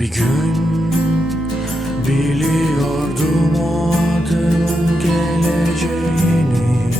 Bir gün biliyordum o adımın geleceğini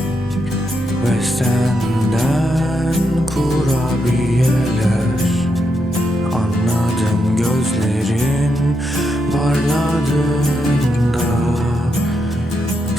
Ve senden kurabiyeler. Anladım gözlerin parladığında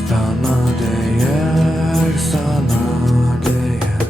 Sana değer, sana değer.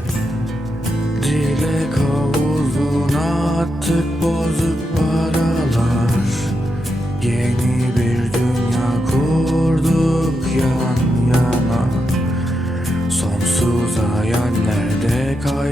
Dilek havuzuna attık bozuk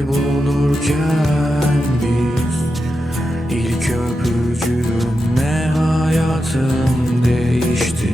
kaybolurken biz İlk öpücüğünle hayatım değişti.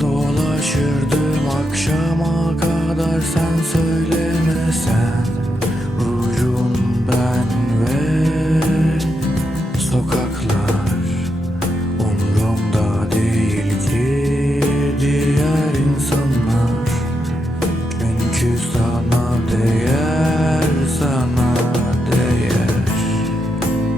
Dolaşırdım akşama kadar sen söylemesen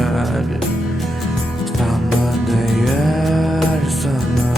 güzel. Sana değer, sana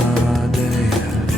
değer.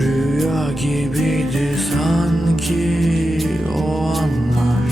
Rüya gibiydi sanki o anlar.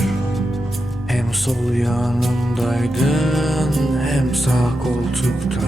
Hem sol yanımdaydın hem sağ koltukta.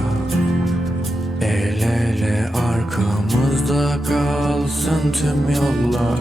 El ele arkamızda kalsın tüm yollar.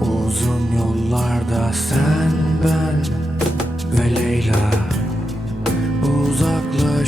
Uzun yollarda sen ben ve Leyla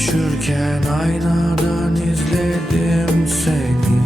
Düşürken aynadan izledim seni.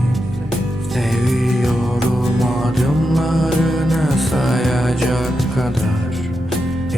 Seviyorum adımlarını sayacak kadar.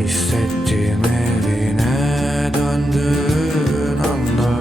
Hissettim evine döndüğün anda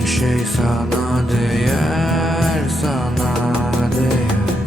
Bir şey sana değer, sana değer.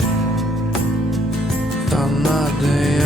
Sana değer.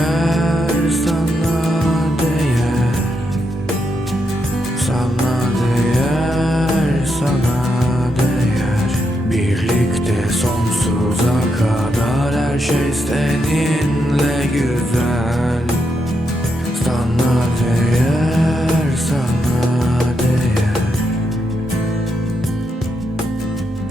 sonsuz kadar her şey senin.